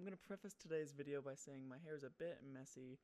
I'm going to preface today's video by saying my hair is a bit messy.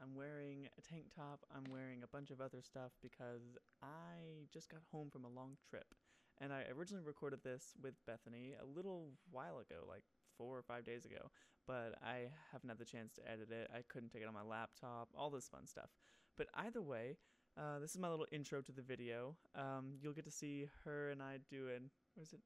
I'm wearing a tank top, I'm wearing a bunch of other stuff because I just got home from a long trip. And I originally recorded this with Bethany a little while ago, like four or five days ago, but I haven't had the chance to edit it. I couldn't take it on my laptop, all this fun stuff. But either way, uh, this is my little intro to the video. Um, you'll get to see her and I doing, what is it?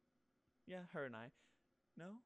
Yeah, her and I. No?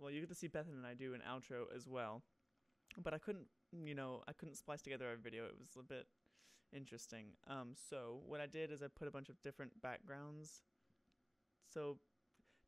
Well, you get to see Bethany and I do an outro as well. But I couldn't, you know, I couldn't splice together a video. It was a bit interesting. Um, so what I did is I put a bunch of different backgrounds. So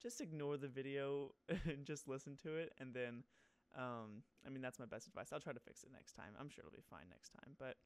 just ignore the video and just listen to it and then um, I mean that's my best advice. I'll try to fix it next time. I'm sure it'll be fine next time, but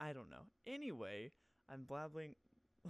I don't know. Anyway, I'm blabbling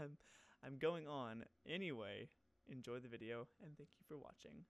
I'm I'm going on. Anyway, enjoy the video and thank you for watching.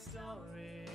Story.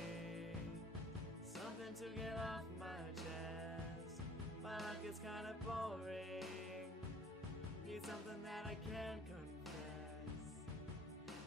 Something to get off my chest. My life gets kinda boring. Need something that I can confess.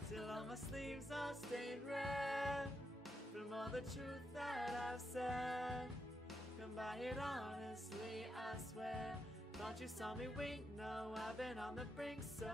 Till all my sleeves are stained red from all the truth that I've said. Come by it honestly, I swear. Thought you saw me wink, no, I've been on the brink, so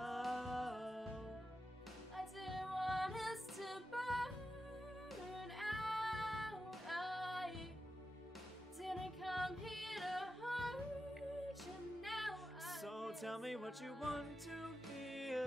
tell me what you want to hear.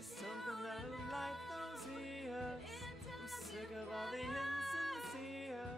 Something that'll light those ears. I'm sick of all the insincere.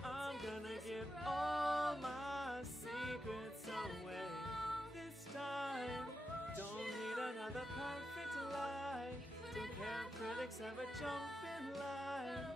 I'm gonna give all my secrets away this time. Don't need another perfect lie. Don't care if critics ever jump in line.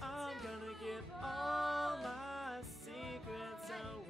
I'm gonna give all my secrets away.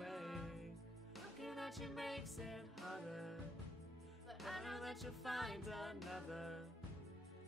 Looking at you makes it harder. But I know that you'll find another.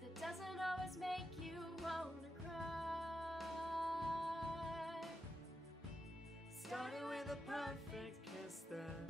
that doesn't always make you wanna cry. Starting with a perfect kiss, then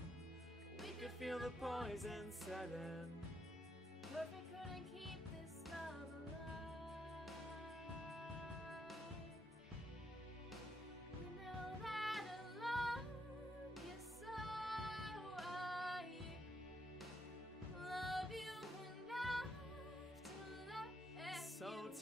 we could feel the poison setting.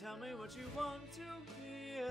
Tell me what you want to hear.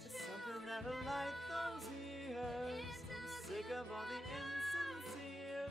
Something that'll light those ears. I'm sick of all the insincere.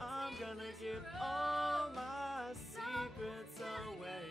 I'm gonna give all my secrets away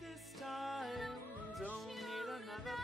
this time. Don't need another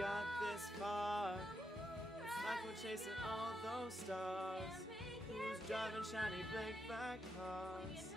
got this far. It's like we're chasing all those stars. Who's driving shiny big black cars?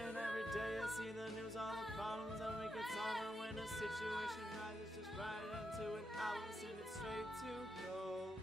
And every day I see the news, all the problems that we could solve. And when a situation rises, just it into an album, send it straight to gold.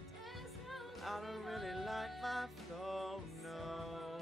I don't really like my flow, no.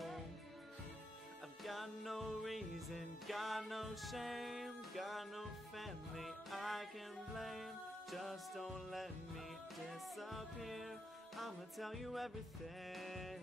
I've got no reason, got no shame, got no family I can blame. Just don't let me disappear. I'ma tell you everything.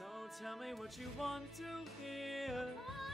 So tell me what you want to hear.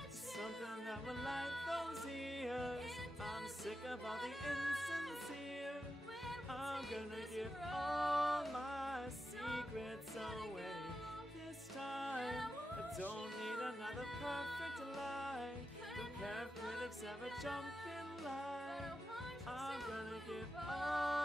Something that will light those ears. I'm sick of all the insincere. I'm gonna give all my secrets away this time. I don't need another perfect lie. Don't care if critics ever have a jump in But life. I want you I'm gonna give all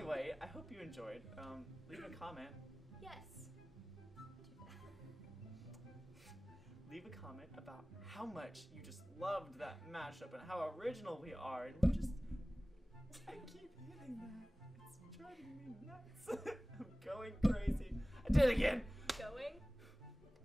Anyway, I hope you enjoyed. Um, leave a comment. Yes. Leave a comment about how much you just loved that mashup and how original we are, and we're just. I keep hitting that. It's driving me nuts. I'm going crazy. I did it again. Going.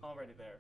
Already there.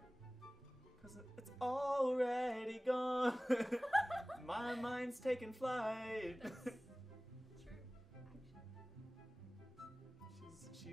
Cause it's already gone. My mind's taking flight.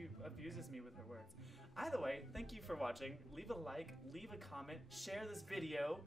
she abuses me with her words. Either way, thank you for watching. Leave a like, leave a comment, share this video,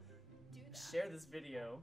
Do that. share this video.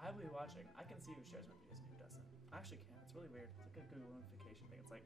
I will be watching. I can see who shares my videos and who doesn't. I actually can. It's really weird. It's like a Google notification thing. It's like,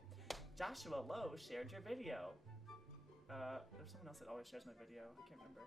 Joshua Lowe shared your video. Uh, there's someone else that always shares my video. I can't remember.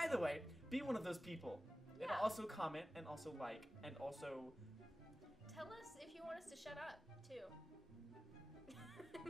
Either way, be one of those people. And also comment, and also like, and also Tell us if you want us to shut up too.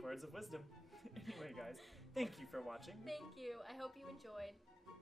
words of wisdom. anyway, guys, thank you for watching, Thank you. I hope you enjoyed.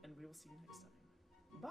and we will see you next time. Bye.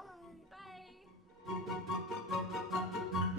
Bye.